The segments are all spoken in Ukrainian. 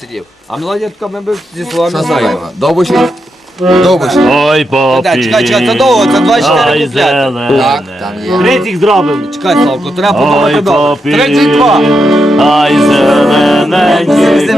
Сидів. А мелодія ми б зі словами Що знаємо. знаємо? Довбуші? Довбуші. Ой, попі. Чекай, чекай, це довго, це 24 Ай, куплети. Так, зелене. там є. Третіх зробимо. Чекай, Славко, треба подумати Ой, добре. попі. 32. Ай, зелененький.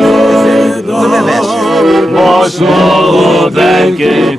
Бож молоденький.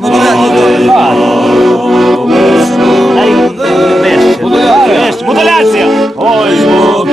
Модуляція. Ой, попі.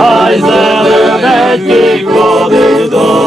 Ай, зелененький ходить до.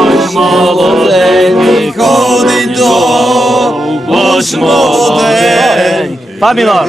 Ой, молоденький ходить до. Ось молоденький. Пам'ятно.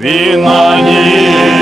Він на ніжку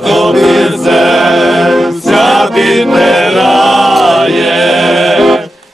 підпирає, то серця підпирає,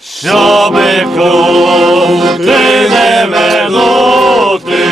щоби кути не минути,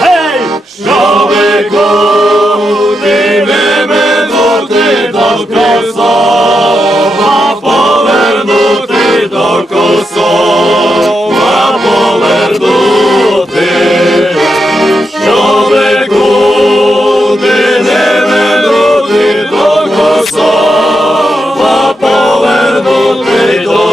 гей, щоби кути не минути, до косова повернути, до косова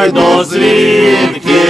косоша та й до звінки,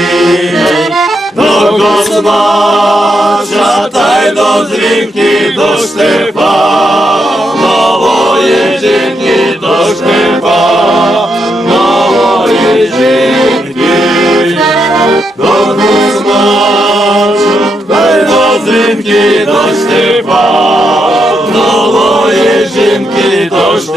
до космача дай до звінки, до Штефанової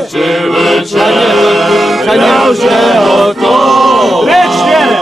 walczyły czernie, miałże o to. Lecznie!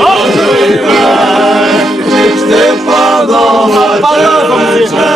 Odkryjmy, krzycznym panom walczymy,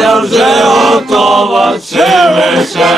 miałże o to walczymy się,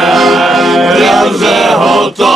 miałże o to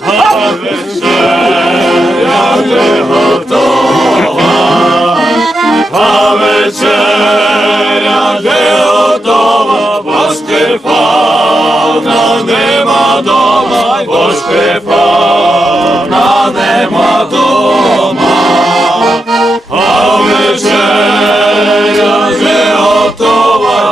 walczymy się, miałże o to walczymy się. Бо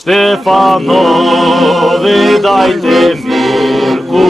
Штефанові дайте мірку.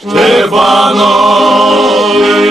Штефанові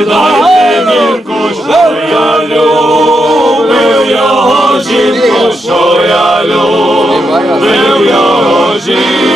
дайте мірку, що я любив його жінку, що я любив його жінку.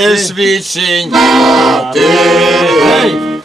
Будеш відчиняти?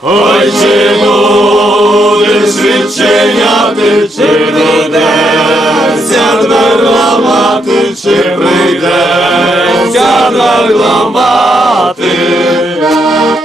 Ой, чи будеш відчиняти, чи прийдеться двер ламати, чи прийдеться двер ламати?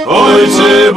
Ой, чи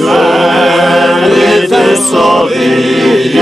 верите собі,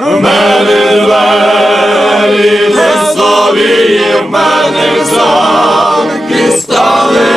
в мене верите собі, в мене замки стали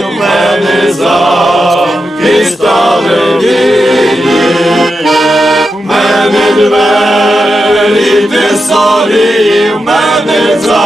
в мене замки стали мене двері ти сорі, в мене за.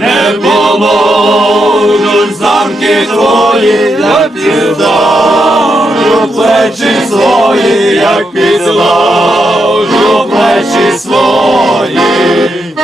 Не поможуть замки твої, я підставлю плечі свої, як підставлю плечі свої.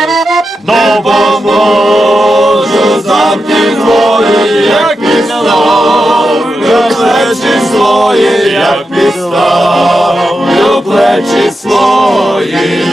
Допоможу замки твої, як підставлю плечі свої, як підставлю плечі свої.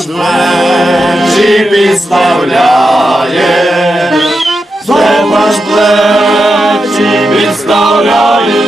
Штефан плечі підставляє, Штефан плечі підставляє,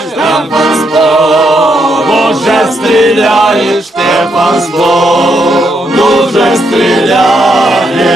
збор, Боже стріляє, Штефан збор, дуже стріляє,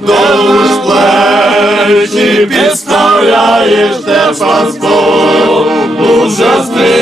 Душ плечі підставляє, Штефан збор, дуже стріляє,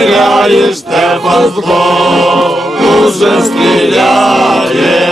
Штефан збор, дуже стріляє.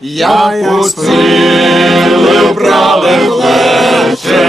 Я поцілив праве плече,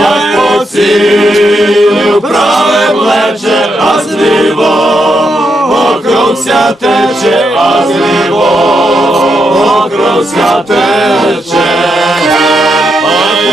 я поцілив праве плече, а з лівого кровця тече, а з лівого кровця тече.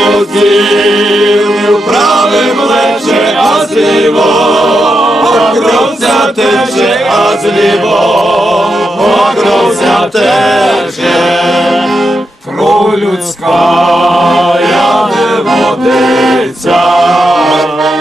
А поцілив праве плече, а з лівого тече, а з лівого тече. Кров людська я не водиться,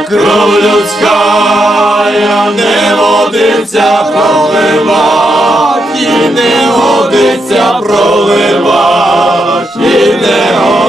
кров людська я не водиться, проливать і не годиться, проливать і не годиться.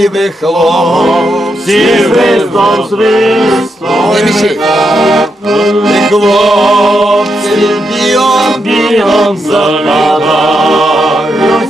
Ой, ви хлопці, Христом Христом, Не міши. ви хлопці, бігом, бігом западають,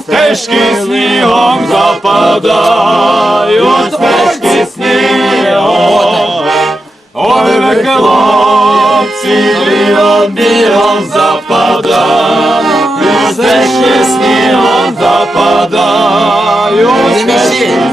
стежки снігом западають, стежки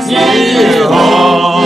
Снігом.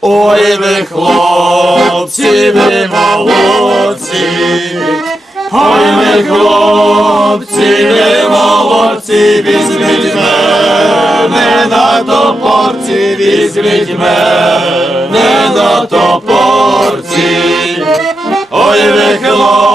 Ой, ви хлопці, ви молодці, ой, ви хлопці, ви молодці, візьміть мене на топорці, візьміть мене на топорці. Ой, ви хлопці,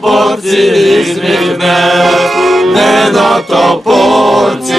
топорці, візьміть мене на топорці.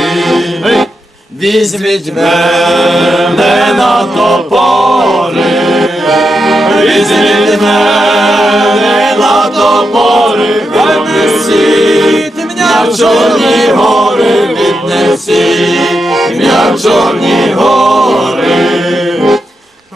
Візьміть мене на топори, візьміть мене на топори, віднесіть мене в чорні гори, віднесіть мене в чорні гори.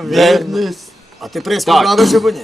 Віднесіть. А ти приспів надо, щоб ні?